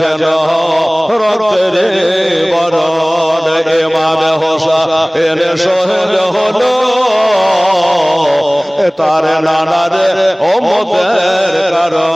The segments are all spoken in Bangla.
যেন রক্তের বরণ ইমাম হোসেন শহীদ হলো। তার নানার ওমতের কারণ।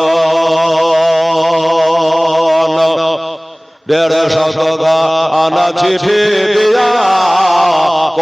দেড় শতকা আনা চিঠি দিয়া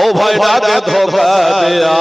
ও ভাই ডাকে ধোকা দিয়া,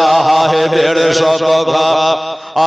হে দেড় শতকা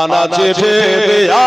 আনা চিঠি দিয়া।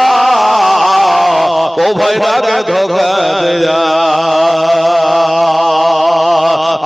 ও ভাই ডাকে ধোকা দিয়া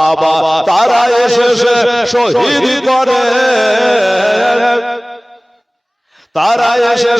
আবার তারা এসে শহীদ করে তারা এসে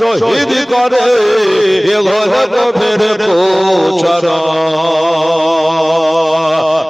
শহীদ করে এ এগোলে গভীর গোচর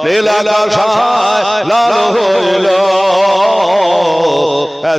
নীলাকাশায় লাল হইল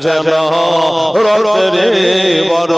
যেন রক্তের বড়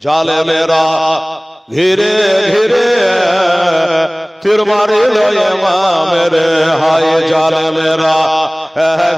জালে মেরা ধীরে ধীরে তীর মারিল ইমামের হায় জালে মেরা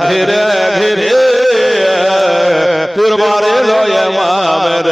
ধীরে ধীরে তীর মারিল ইমামের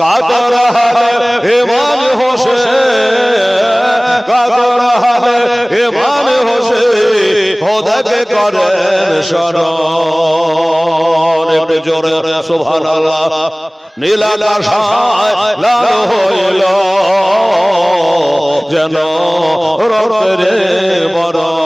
কাতর হালে ইমাম হোসে কাতর হালে ইমাম হোসে খোদাকে করেন শরণ। জোরে সুবহানাল্লাহ। নীলাকাশায় লাল হইল। যেন রক্তের বরণ।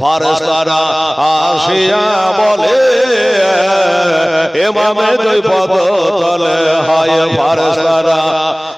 ফারস্তারা আসিয়া বলে এমামে দুই পদ তলে হায় ফারস্তারা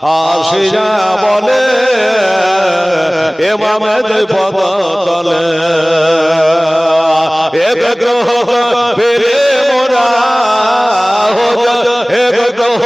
আসিয়া বলে এমামে দুই পদ তলে এক গ্রহ ফিরে মোরা হো এক গ্রহ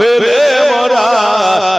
ফিরে মোরা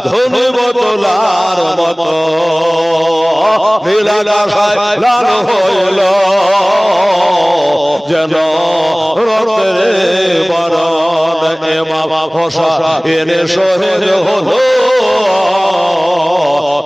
ধনু বোতলার মতো নীলাকাশায় লাল হইল। যেন রক্তের বরণ এমাম হোসা এনে শহীদ হলো।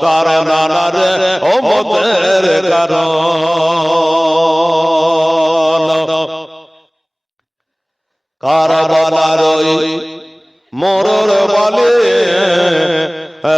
তার নানার অমতের কারণ। কারবালার মরর বলে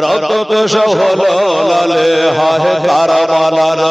রক্ত হল লালে, হায় কারবালার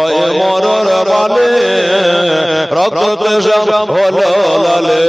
ওই মরর বলে রক্ত হল লালে।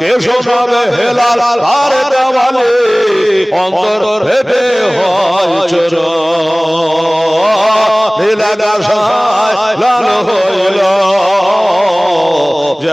কে শোনাবে হেলাল, আর বলে অন্তর হেঁটে হয় চোর। নীলাকাশায় লাল হইল।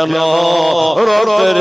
যেন রক্তের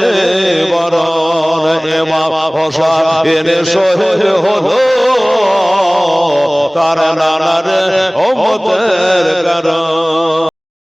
বরণ এমা হসা এনে শহীদ হলো। তার নানার অমতের